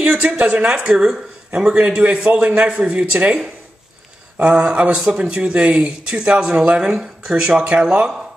YouTube, Desert Knife Guru, and we're going to do a folding knife review today. Uh, I was flipping through the 2011 Kershaw catalog,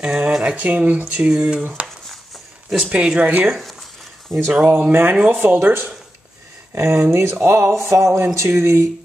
and I came to this page right here. These are all manual folders, and these all fall into the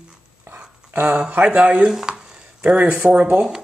uh, high value, very affordable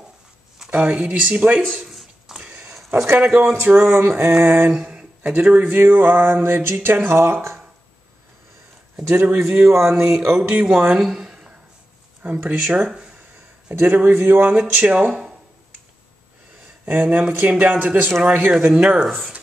uh, EDC blades. I was kind of going through them, and I did a review on the G10 Hawk I did a review on the OD1, I'm pretty sure. I did a review on the Chill. And then we came down to this one right here, the Nerve.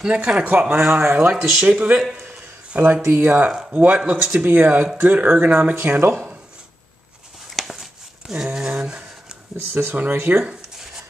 And that kind of caught my eye. I like the shape of it. I like the uh, what looks to be a good ergonomic handle. And this is this one right here.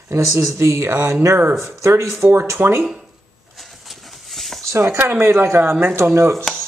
And this is the uh, Nerve 3420. So I kind of made like a mental notes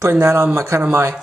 putting that on my kind of my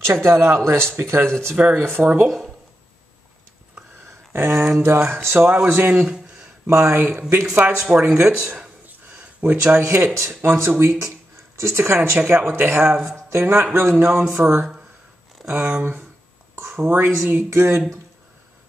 check that out list because it's very affordable. And uh, so I was in my Big Five Sporting Goods, which I hit once a week just to kind of check out what they have. They're not really known for um, crazy good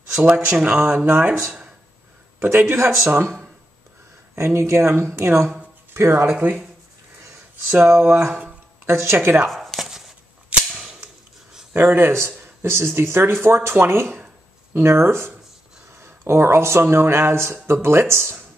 selection on knives, but they do have some, and you get them, you know, periodically. So uh, Let's check it out. There it is. This is the 3420 Nerve, or also known as the Blitz.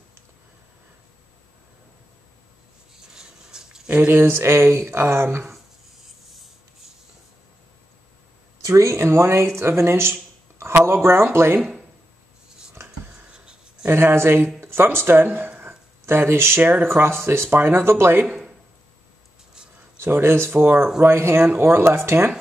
It is a um, three and one eighth of an inch hollow ground blade. It has a thumb stud that is shared across the spine of the blade. So it is for right hand or left hand.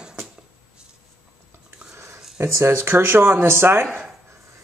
It says Kershaw on this side.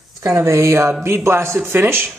It's kind of a uh, bead blasted finish.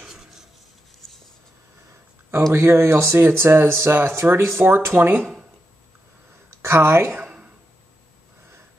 Over here you'll see it says uh, 3420 Kai.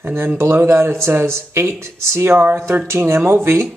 And then below that it says 8CR13 MOV.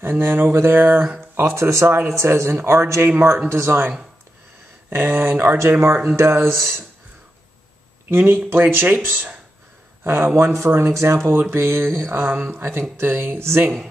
And then over there off to the side it says an RJ Martin design. And RJ Martin does unique blade shapes. Uh, one, for an example, would be, um, I think, the Zing.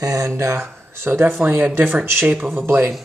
And uh, so definitely a different shape of a blade.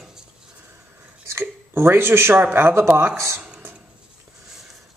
Razor sharp out of the box.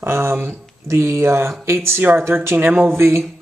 Um, the uh, 8CR13 MOV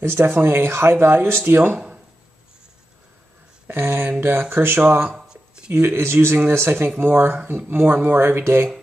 is definitely a high value steel. And uh, Kershaw is using this, I think, more, and more and more every day.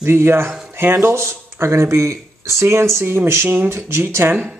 The uh, handles are going to be CNC machined G10.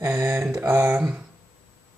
And um,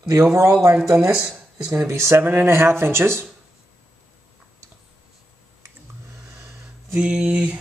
the overall length on this is going to be seven and a half inches. The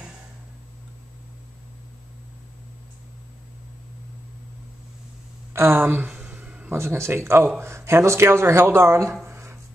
um, what was I going to say? Oh, handle scales are held on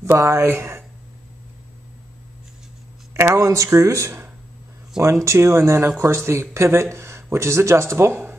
by Allen screws. One, two, and then of course the pivot, which is adjustable.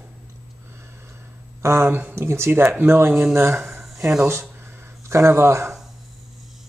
Um, you can see that milling in the handles. It's kind of a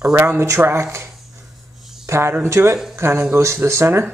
around the track pattern to it. Kind of goes to the center.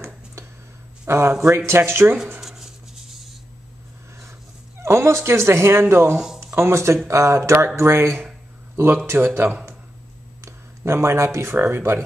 Uh, great texturing. Almost gives the handle almost a uh, dark gray look to it though. That might not be for everybody.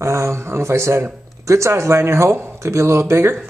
Um, I don't know if I said good size lanyard hole. Could be a little bigger.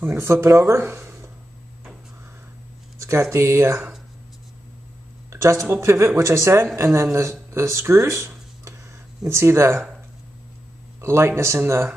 I'm going to flip it over. It's got the uh, adjustable pivot, which I said, and then the, the screws. You can see the lightness in the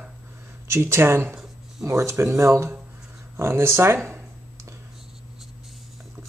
G10 where it's been milled on this side.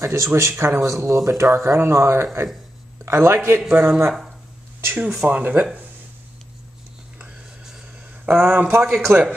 I just wish it kind of was a little bit darker. I don't know. I, I, I like it, but I'm not too fond of it. Um, pocket clip.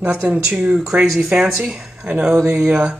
Nothing too crazy fancy. I know the uh,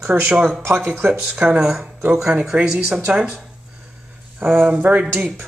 Kershaw pocket clips kind of go kind of crazy sometimes. Um, very deep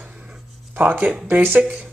pocket, basic.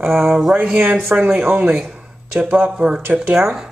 Uh, right hand friendly only. Tip up or tip down.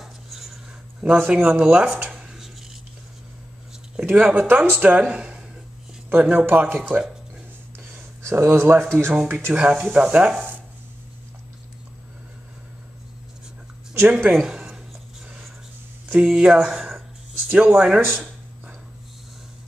Nothing on the left. They do have a thumb stud, but no pocket clip. So those lefties won't be too happy about that. Jimping. The uh, steel liners,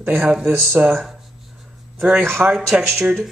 they have this uh, very high textured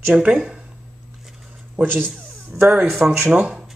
jimping, which is very functional.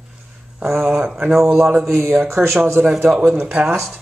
Uh, I know a lot of the uh, Kershaws that I've dealt with in the past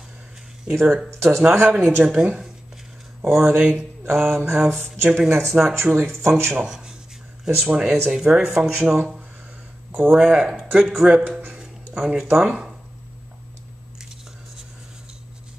either it does not have any jimping or they um, have jimping that's not truly functional. This one is a very functional, good grip on your thumb.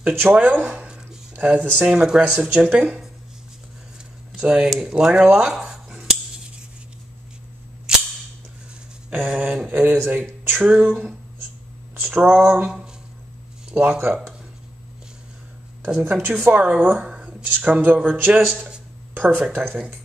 The choil has the same aggressive jimping. It's a liner lock and it is a true strong lockup. Doesn't come too far over, it just comes over just perfect, I think.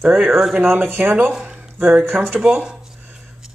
Very ergonomic handle, very comfortable.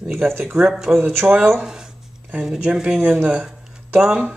You got the grip of the choil and the jimping in the thumb.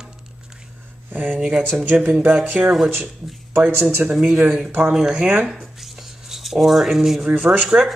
And you got some jimping back here, which bites into the meat of the palm of your hand. Or in the reverse grip,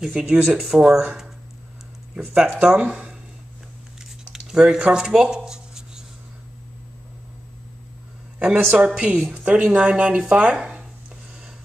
you could use it for your fat thumb. Very comfortable. MSRP $39.95.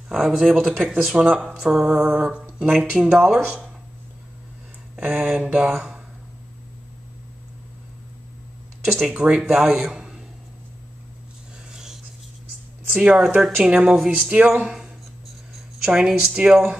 I was able to pick this one up for $19. And uh, just a great value. CR13 MOV steel, Chinese steel,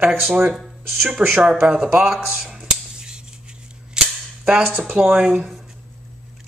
excellent, super sharp out of the box, fast deploying,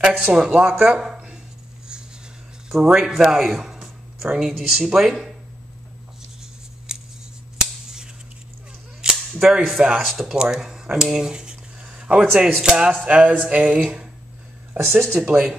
excellent lockup, great value for an EDC blade. Very fast deploying. I mean, I would say as fast as a assisted blade.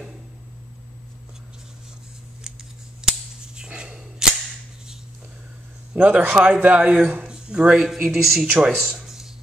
Another high value, great EDC choice.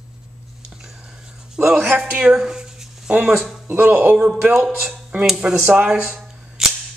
A little heftier, almost a little overbuilt, I mean for the size.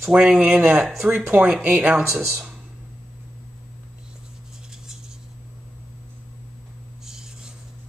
It's weighing in at 3.8 ounces.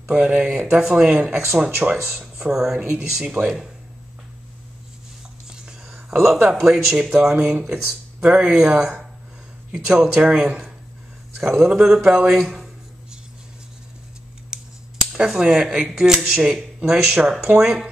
But a definitely an excellent choice for an EDC blade. I love that blade shape though. I mean, it's very uh, utilitarian. It's got a little bit of belly. Definitely a, a good shape. Nice sharp point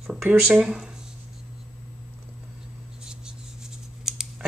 for piercing.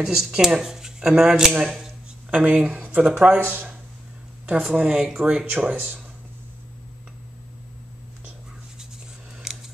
I just can't imagine that. I mean, for the price, definitely a great choice.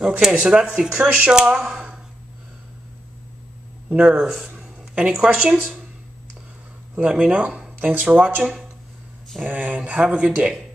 Okay, so that's the Kershaw Nerve. Any questions? Let me know. Thanks for watching and have a good day.